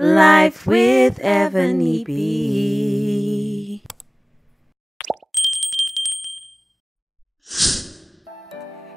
Life with Evaney B.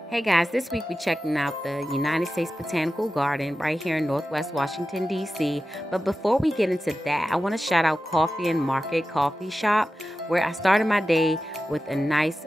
Hey guys, this week we're checking out the United States Botanical Garden right here in Northwest Washington, D.C. But before we get into that, I want to shout out Coffee and Market Coffee Shop, where I started my day with a nice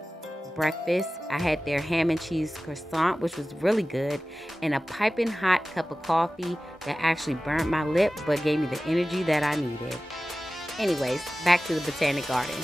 breakfast. I had their ham and cheese croissant, which was really good, and a piping hot cup of coffee that actually burnt my lip but gave me the energy that I needed. Anyways, back to the Botanic Garden.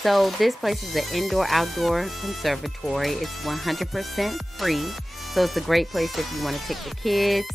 So, this place is an indoor outdoor conservatory. It's 100% free. So, it's a great place if you want to take the kids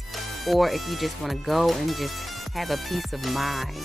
or if you just want to go and just have a peace of mind.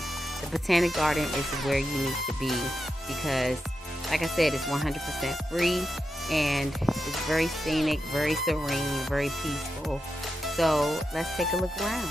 The Botanic Garden is where you need to be because like I said, it's 100% free and it's very scenic, very serene, very peaceful. So let's take a look around.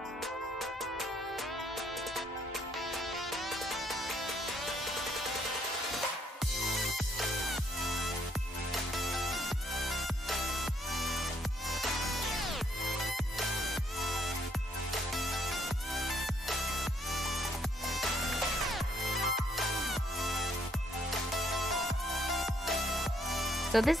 So this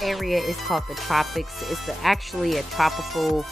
area is called the tropics. It's actually a tropical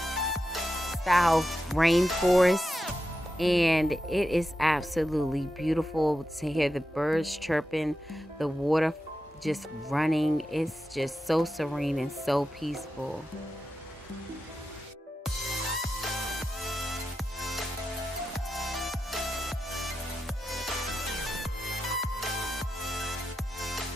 style rainforest and it is absolutely beautiful to hear the birds chirping, the water just running. It's just so serene and so peaceful.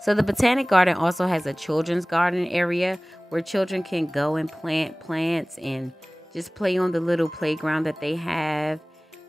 So the Botanic Garden also has a children's garden area where children can go and plant plants and just play on the little playground that they have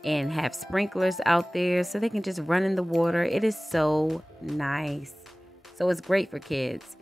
and have sprinklers out there so they can just run in the water. It is so nice. So it's great for kids.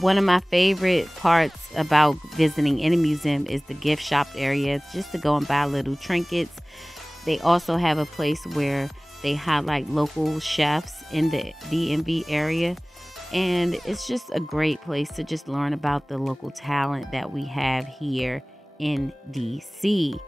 One of my favorite parts about visiting any museum is the gift shop area, just to go and buy little trinkets. They also have a place where they highlight local chefs in the DMV area. And it's just a great place to just learn about the local talent that we have here in DC.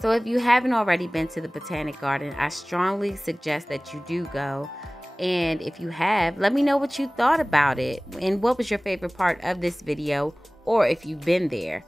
So, if you haven't already been to the Botanic Garden, I strongly suggest that you do go. And if you have, let me know what you thought about it and what was your favorite part of this video or if you've been there.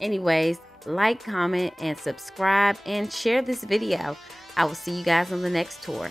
Anyways, like, comment, and subscribe and share this video. I will see you guys on the next tour.